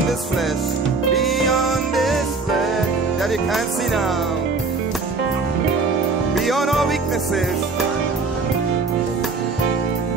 Beyond this flesh, beyond this flesh. That you can't see now, beyond all weaknesses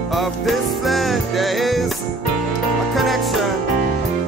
of this flesh, there is a connection.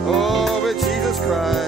Oh, with Jesus Christ,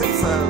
Himself.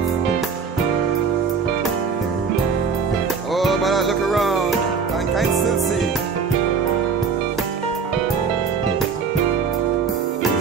Oh, but I look around and can still see.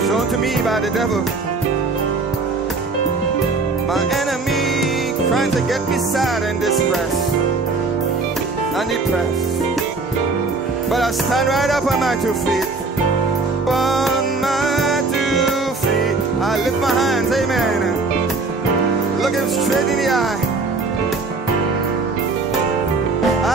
Shown to me by the devil. My enemy trying to get me sad and distressed and depressed. But I stand right up on my two feet. On my two feet. I lift my hands, amen. Look him straight in the eye.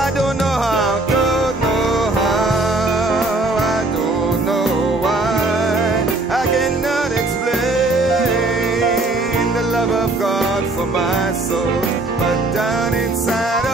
I don't know how, don't know how, I don't know why. I cannot explain the love of God for my soul. But down inside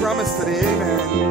promise today, Amen.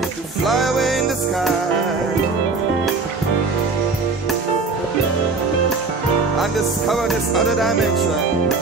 To fly away in the sky and discover this other dimension.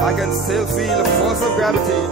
I can still feel the force of gravity.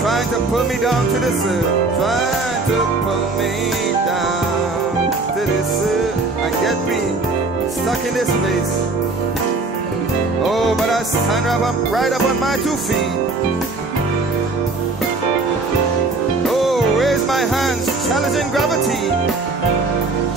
Trying to pull me down to this earth. Trying to pull me down to this earth and get me stuck in this place. Oh, but I stand right up, right up on my two feet. Oh, raise my hands, challenging gravity.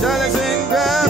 Challenging gravity.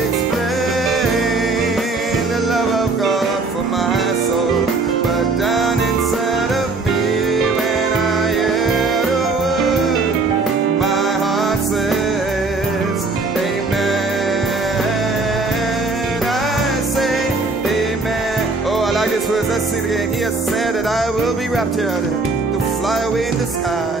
Let's sing it again. He has said that I will be raptured to fly away in the sky.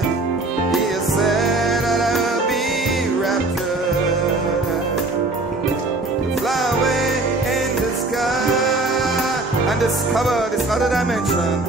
He has said that I will be raptured to fly away in the sky and discover this other dimension.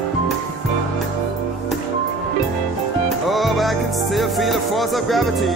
Oh, but I can still feel the force of gravity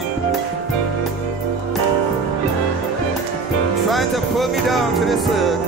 trying to pull me down to this earth,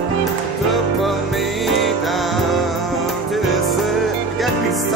to pull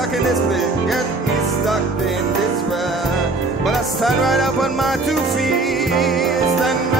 stuck in this place, get me stuck in this world. But I stand right up on my two feet, stand